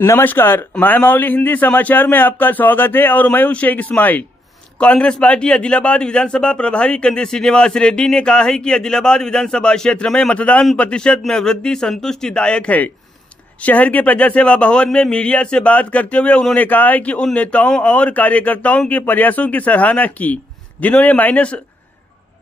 नमस्कार मायामावली हिंदी समाचार में आपका स्वागत है और मैं हूँ शेख इस्माइल। कांग्रेस पार्टी आदिलाबाद विधानसभा प्रभारी कंदे श्रीनिवास रेड्डी ने कहा है कि आदिलाबाद विधानसभा क्षेत्र में मतदान प्रतिशत में वृद्धि संतुष्टिदायक है। शहर के प्रजा सेवा भवन में मीडिया से बात करते हुए उन्होंने कहा है कि उन नेताओं और कार्यकर्ताओं के प्रयासों की सराहना की, जिन्होंने माइनस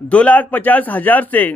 दो लाख पचास हज़ार से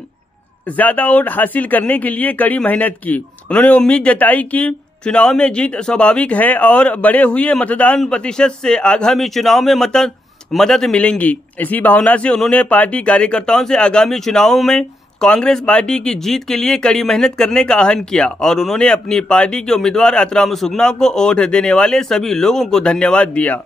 ज़्यादा वोट हासिल करने के लिए कड़ी मेहनत की। उन्होंने उम्मीद जताई कि चुनाव में जीत स्वाभाविक है और बढ़े हुए मतदान प्रतिशत से आगामी चुनाव में मत, मदद मिलेंगी। इसी भावना से उन्होंने पार्टी कार्यकर्ताओं से आगामी चुनावों में कांग्रेस पार्टी की जीत के लिए कड़ी मेहनत करने का आह्वान किया और उन्होंने अपनी पार्टी के उम्मीदवार अतराम सुगना को वोट देने वाले सभी लोगों को धन्यवाद दिया।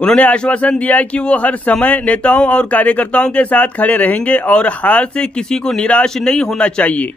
उन्होंने आश्वासन दिया कि वो हर समय नेताओं और कार्यकर्ताओं के साथ खड़े रहेंगे और हार से किसी को निराश नहीं होना चाहिए।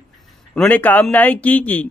उन्होंने कामनाएँ की कि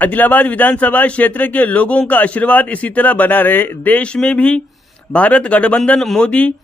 आदिलाबाद विधानसभा क्षेत्र के लोगों का आशीर्वाद इसी तरह बना रहे। देश में भी भारत गठबंधन मोदी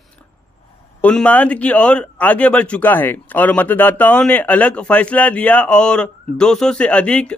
उन्माद की ओर आगे बढ़ चुका है और मतदाताओं ने अलग फैसला दिया और 200 से अधिक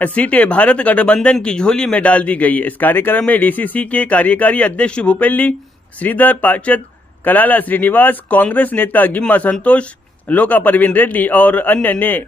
सीटें भारत गठबंधन की झोली में डाल दी गई। है इस कार्यक्रम में डीसीसी के कार्यकारी अध्यक्ष भूपेली, श्रीधर पार्षद कलाला श्रीनिवास, कांग्रेस नेता गिम्मा संतोष, लोका परवीन रेड्डी और अन्य ने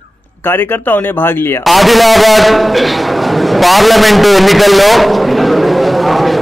कार्यकर्ताओं ने भाग लिया ఆదిలాబాద్ పార్లమెంటు ఎన్నికల్లో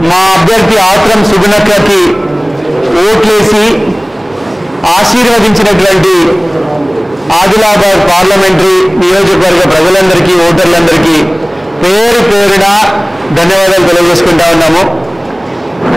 మా అభ్యర్థి ఆత్రం సుగుణక్కకి ఓట్లేసి ఆశీర్వదించినటువంటి ఆదిలాబాద్ పార్లమెంటరీ నియోజకవర్గ ప్రజలందరికీ ఓటర్లందరికీ పేరు పేరున ధన్యవాదాలు తెలియజేసుకుంటా ఉన్నాము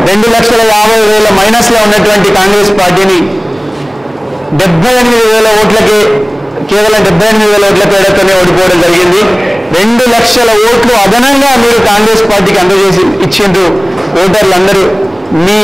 రెండు లక్షల యాభై వేల మైనస్లో ఉన్నటువంటి కాంగ్రెస్ పార్టీని డెబ్బై ఎనిమిది వేల ఓట్లకే కేవలం డెబ్బై ఎనిమిది వేల ఓట్ల తేడాతోనే ఓడిపోవడం జరిగింది. రెండు లక్షల ఓట్లు అదనంగా మీరు కాంగ్రెస్ పార్టీకి అందజేసి ఇచ్చిండ్రు. ఓటర్లందరూ మీ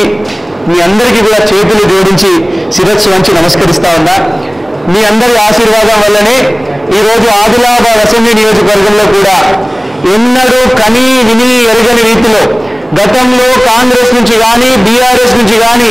మీ అందరికీ కూడా చేతులు జోడించి శిరస్సు వంచి నమస్కరిస్తా ఉన్నా. మీ అందరి ఆశీర్వాదం వల్లనే ఈరోజు ఆదిలాబాద్ అసెంబ్లీ నియోజకవర్గంలో కూడా ఎన్నడూ కనీ విని ఎరగని రీతిలో గతంలో కాంగ్రెస్ నుంచి కానీ బీఆర్ఎస్ నుంచి కానీ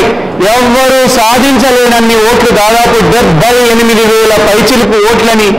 ఎవ్వరూ సాధించలేనన్ని ఓట్లు దాదాపు డెబ్బై ఎనిమిది వేల పైచిలుపు ఓట్లని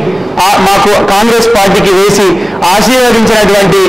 మాకు కాంగ్రెస్ పార్టీకి వేసి ఆశీర్వదించినటువంటి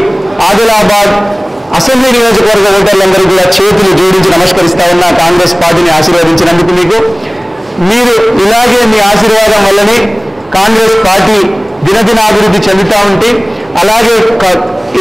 ఆదిలాబాద్ అసెంబ్లీ నియోజకవర్గ ఓటర్లందరూ కూడా చేతులు జోడించి నమస్కరిస్తా ఉన్న కాంగ్రెస్ పార్టీని ఆశీర్వదించినందుకు మీకు. మీరు ఇలాగే మీ ఆశీర్వాదం వల్లనే కాంగ్రెస్ పార్టీ దినదినాభివృద్ధి చెందుతూ ఉంటే అలాగే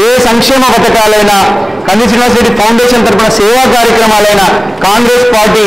ఏ సంక్షేమ పథకాలైనా కంది శ్రీనివాసరెడ్డి ఫౌండేషన్ తరపున సేవా కార్యక్రమాలైన కాంగ్రెస్ పార్టీ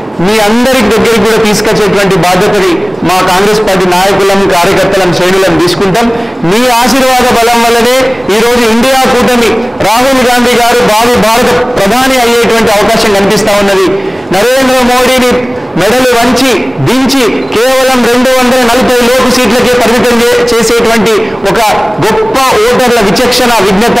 మీ అందరి దగ్గరికి కూడా తీసుకొచ్చేటువంటి బాధ్యతని మా కాంగ్రెస్ పార్టీ నాయకులం కార్యకర్తలం శ్రేణులం తీసుకుంటాం. మీ ఆశీర్వాద బలం వల్లనే ఈరోజు ఇండియా కూటమి రాహుల్ గాంధీ గారు భావి భారత ప్రధాని అయ్యేటువంటి అవకాశం కనిపిస్తా ఉన్నది. నరేంద్ర మోడీని మెడలు వంచి దించి కేవలం రెండు వందల నలభై లోపు సీట్లకే పరిమితం చేసేటువంటి ఒక గొప్ప ఓటర్ల విచక్షణ విజ్ఞత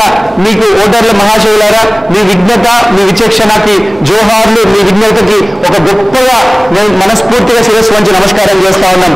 మీకు ఓటర్ల మహాశయులారా మీ విజ్ఞత మీ విచక్షణకి జోహార్లు మీ విజ్ఞతకి ఒక గొప్పగా మేము మనస్ఫూర్తిగా శిరస్సు వంచి నమస్కారం చేస్తా ఉన్నాం.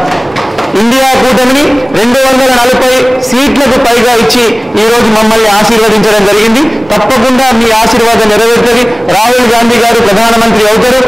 ఇండియా కూటమిని రెండు వందల నలభై సీట్లకు పైగా ఇచ్చి ఈ రోజు మమ్మల్ని ఆశీర్వదించడం జరిగింది. తప్పకుండా మీ ఆశీర్వాదం నెరవేరుతుంది. రాహుల్ గాంధీ గారు ప్రధానమంత్రి అవుతారు.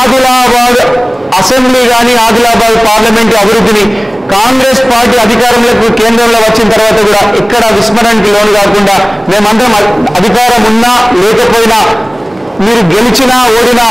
ఆదిలాబాద్ అసెంబ్లీ కానీ ఆదిలాబాద్ పార్లమెంటు అభివృద్ధిని కాంగ్రెస్ పార్టీ అధికారంలోకి కేంద్రంలో వచ్చిన తర్వాత కూడా ఇక్కడ విస్మరణకి లోను కాకుండా మేమందరం అధికారం ఉన్నా లేకపోయినా మీరు గెలిచినా ఓడినా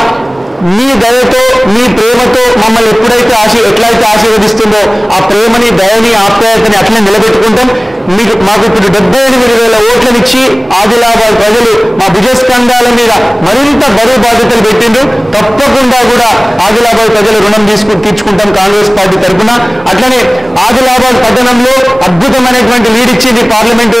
మీ దయతో మీ ప్రేమతో మమ్మల్ని ఎప్పుడైతే ఆశీ ఎట్లయితే ఆశీర్వదిస్తుందో ఆ ప్రేమని దయని ఆప్యాయతని అట్లనే నిలబెట్టుకుంటాం. మీకు మాకు ఇప్పుడు డెబ్బై ఎనిమిది వేల ఓట్లనిచ్చి ఆదిలాబాద్ ప్రజలు మా భుజస్కంధాల మీద మరింత బరువు బాధ్యతలు పెట్టిండ్రు. తప్పకుండా కూడా ఆదిలాబాద్ ప్రజలు రుణం తీసుకు తీర్చుకుంటాం కాంగ్రెస్ పార్టీ తరఫున అట్లనే ఆదిలాబాద్ పట్టణంలో అద్భుతమైనటువంటి లీడ్ ఇచ్చింది పార్లమెంటు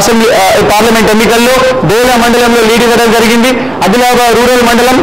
అసెంబ్లీ పార్లమెంట్ ఎన్నికల్లో బేలా మండలంలో లీడ్ ఇవ్వడం జరిగింది. ఆదిలాబాద్ రూరల్ మండలం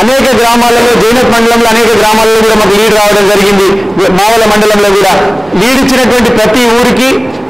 అనేక గ్రామాలలో జైనత్ మండలంలో అనేక గ్రామాలలో కూడా మాకు లీడ్ రావడం జరిగింది. మావల మండలంలో కూడా లీడ్ ఇచ్చినటువంటి ప్రతి ఊరికి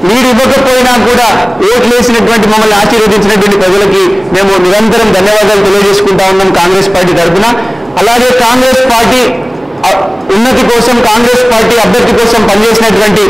లీడ్ ఇవ్వకపోయినా కూడా ఓట్లేసినటువంటి మమ్మల్ని ఆశీర్వదించినటువంటి ప్రజలకి మేము నిరంతరం ధన్యవాదాలు తెలియజేసుకుంటా ఉన్నాం కాంగ్రెస్ పార్టీ తరఫున. అలాగే కాంగ్రెస్ పార్టీ ఉన్నతి కోసం కాంగ్రెస్ పార్టీ అభ్యర్థి కోసం పనిచేసినటువంటి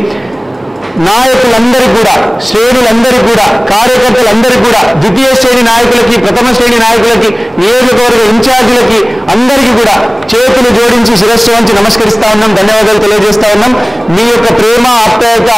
నాయకులందరికీ కూడా శ్రేణులందరూ కూడా కార్యకర్తలందరికీ కూడా ద్వితీయ శ్రేణి నాయకులకి ప్రథమ శ్రేణి నాయకులకి నియోజకవర్గ ఇన్ఛార్జీలకి అందరికీ కూడా చేతులు జోడించి శిరస్సు వంచి నమస్కరిస్తా ఉన్నాం ధన్యవాదాలు తెలియజేస్తా ఉన్నాం. మీ యొక్క ప్రేమ ఆప్యాయత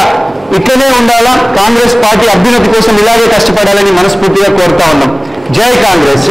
ఇట్లనే ఉండాలా? కాంగ్రెస్ పార్టీ అభ్యున్నతి కోసం ఇలాగే కష్టపడాలని మనస్ఫూర్తిగా కోరుతా ఉన్నాం. జై కాంగ్రెస్!